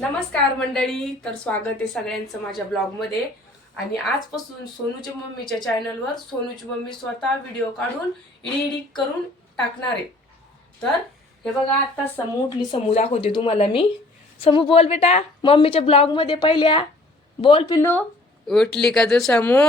नमस्कार मंडळी तर स्वागत आहे सगळ्यांचं माझ्या ब्लॉगमध्ये. आणि आजपासून सोनूच्या मम्मीच्या चॅनलवर सोनूची मम्मी स्वतः व्हिडिओ काढून एडिट करून टाकणार आहे. तर हे बघा आता समू उठली. समू दाखवते तुम्हाला मी. समू बोल बेटा मम्मीच्या ब्लॉगमध्ये पहिल्या. बोल पिल्लू. उठली का तू समू?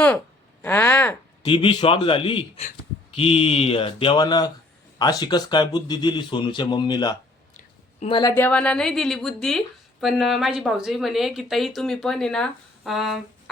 हा? ती बी शॉक झाली की देवानं अशी कस काय बुद्धी दिली सोनूच्या मम्मीला? मला देवाना नाही दिली बुद्धी. पण माझी भाऊजाई म्हणे की ताई तुम्ही पण आहे ना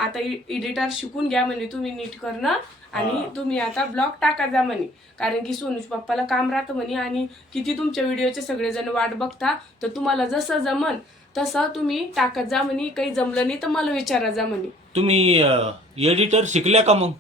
आता एडिटर शिकून घ्या म्हणे तुम्ही नीट करणं आणि तुम्ही आता ब्लॉग टाका जा म्हणे. कारण की सोनूज पप्पाला काम राहतं म्हणे आणि किती तुमच्या व्हिडिओचे सगळेजण वाट बघता तर तुम्हाला जसं जमन तसं तुम्ही टाकत जा म्हणे. काही जमलं नाही तर मला विचारा जा म्हणे. तुम्ही एडिटर शिकल्या का मग?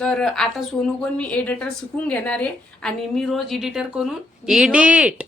तर आता सोनू कोण मी एडिटर शिकून घेणार आहे आणि मी रोज एडिटर करून एडिट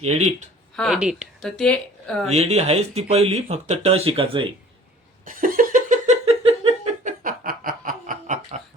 एडिट हा. Edit. तर ते अं, एडी आहेच ती पहिली फक्त ट शिकायचंय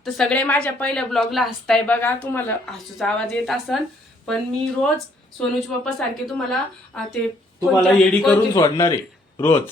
तर सगळे माझ्या पहिल्या ब्लॉगला हसताय बघा तुम्हाला हसूचा आवाज येत असन. पण मी रोज सोनूज पप्पा सारखे तुम्हाला अं, ते तुम्हाला कोणत्या- एडी करून कोणते- सोडणार आहे रोज.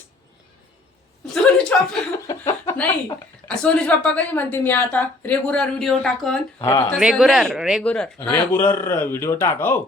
सोनूज पप्पा नाही. सोनूज पप्पा कधी म्हणते मी आता रेग्युलर व्हिडिओ टाकन. हा. तसं रेग्युलर नाही. रेग्युलर रेग्युलर व्हिडिओ टाका हो.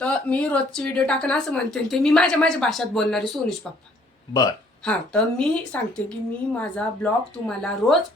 तर मी रोजचे व्हिडिओ टाकन असं म्हणते ते मी माझ्या माझ्या भाषेत बोलणार आहे सोनूज पप्पा. बर. हा तर मी सांगते की मी माझा ब्लॉग तुम्हाला रोज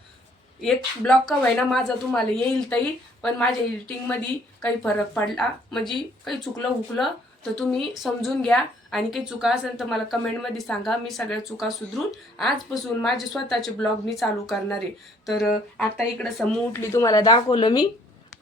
एक ब्लॉग का होईना माझा तुम्हाला येईल तरी पण माझ्या एडिटिंगमध्ये काही फरक पडला म्हणजे काही चुकलं हुकलं तर तुम्ही समजून घ्या. आणि काही चुका असेल तर मला कमेंटमध्ये सांगा. मी सगळ्या चुका सुधरून आजपासून माझे स्वतःचे ब्लॉग मी चालू करणार आहे. तर आता इकडे समूह उठली तुम्हाला दाखवलं मी.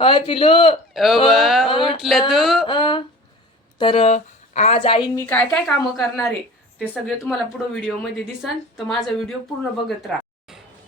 अय पिलू उठलं तू. तर आज आईन मी काय काय कामं करणार आहे ते सगळे तुम्हाला पुढे व्हिडिओमध्ये दिसन. तर माझा व्हिडिओ पूर्ण बघत राहा.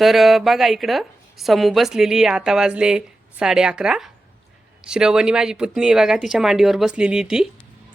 तर बघा इकडं समू बसलेली आहे. आता वाजले साडे अकरा. श्रवणी माझी पुतणी बघा तिच्या मांडीवर बसलेली ती.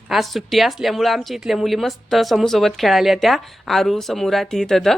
आज सुट्टी असल्यामुळं आमच्या इथल्या मुली मस्त समूसोबत खेळाल्या त्या आरू समोरा ती तद.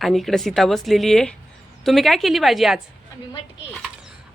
आणि इकडं सीता बसलेली आहे. तुम्ही काय केली भाजी आज?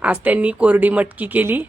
आज त्यांनी कोरडी मटकी केली.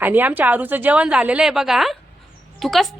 आणि आमच्या आरूचं जेवण झालेलं आहे बघा. तू कस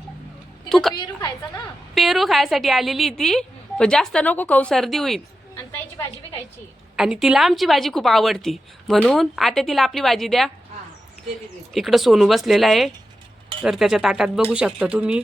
तू क- पेरू खायचा ना. पेरू खायसाठी आलेली ती पण जास्त नको खाऊ सर्दी होईल. आणि ताईची भाजी बी खायची. आणि तिला आमची भाजी खूप आवडती. म्हणून आता तिला आपली भाजी द्या. इकडं सोनू बसलेला आहे. तर त्याच्या ताटात बघू शकता तुम्ही.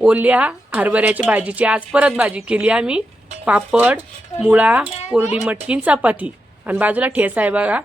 ओल्या हरभऱ्याच्या भाजीची आज परत भाजी केली आम्ही. पापड मुळा कोरडी मटकी आणि चपाती. आणि बाजूला ठेसा आहे बघा.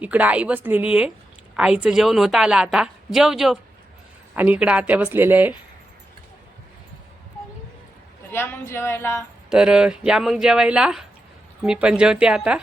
इकडं आई बसलेली आहे. आईचं जेवण होतं आलं आता. जेव जेव. आणि इकडं आत्या बसलेल्या आहे. या मग जेवायला. तर या मग जेवायला. मी पण जेवते आता.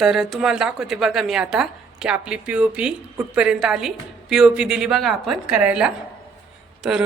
तर तुम्हाला दाखवते बघा मी आता की आपली पी ओ पी कुठपर्यंत आली. पी ओ पी दिली बघा आपण करायला. तर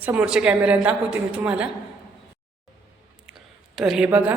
समोरच्या कॅमेऱ्यात दाखवते मी तुम्हाला. तर हे बघा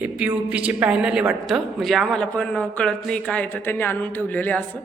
हे पी ओ पीचे पॅनल आहे वाटतं. म्हणजे आम्हाला पण कळत नाही काय तर त्यांनी आणून ठेवलेले असं.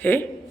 हे.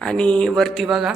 आणि वरती बघा.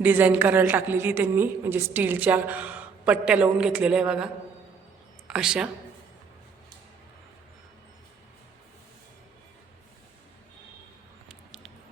डिझाईन करायला टाकलेली त्यांनी. म्हणजे स्टीलच्या पट्ट्या लावून घेतलेल्या आहे बघा. अशा.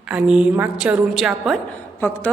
आणि मागच्या रूमची आपण फक्त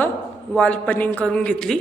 वॉल पनिंग करून घेतली.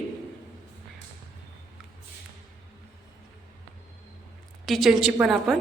किचनची पण आपण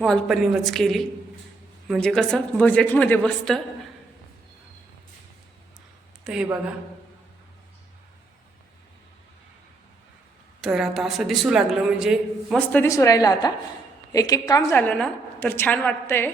वॉल पनिंगच केली. म्हणजे कसं बजेटमध्ये बसतं. तर हे बघा. तर आता असं दिसू लागलं म्हणजे मस्त दिसू राहिलं आता. एक एक काम झालं ना तर छान वाटतंय.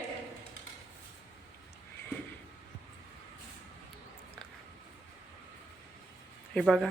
हे बघा.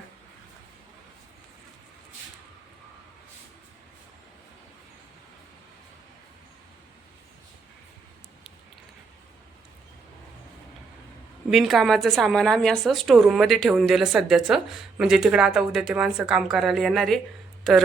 बिनकामाचं सामान आम्ही असं स्टोरूममध्ये ठेवून दिलं सध्याचं. म्हणजे तिकडं आता उद्या ते माणसं काम करायला येणार आहे. तर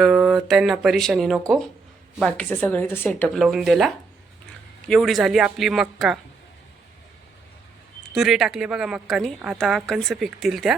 त्यांना परेशानी नको. बाकीचं सगळं इथं सेटअप लावून दिला. एवढी झाली आपली मक्का. तुरे टाकले बघा मक्कानी. आता कंस फेकतील त्या.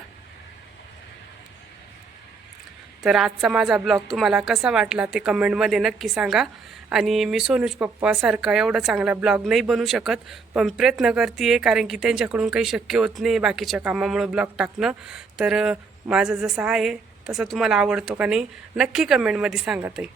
तर आजचा माझा ब्लॉग तुम्हाला कसा वाटला ते कमेंटमध्ये नक्की सांगा. आणि मी सोनूज पप्पासारखा एवढा चांगला ब्लॉग नाही बनू शकत पण प्रयत्न करते कारण की त्यांच्याकडून काही शक्य होत नाही बाकीच्या कामामुळं ब्लॉग टाकणं. तर माझं जसं आहे तसं तुम्हाला आवडतो का नाही नक्की कमेंटमध्ये सांगा ताई.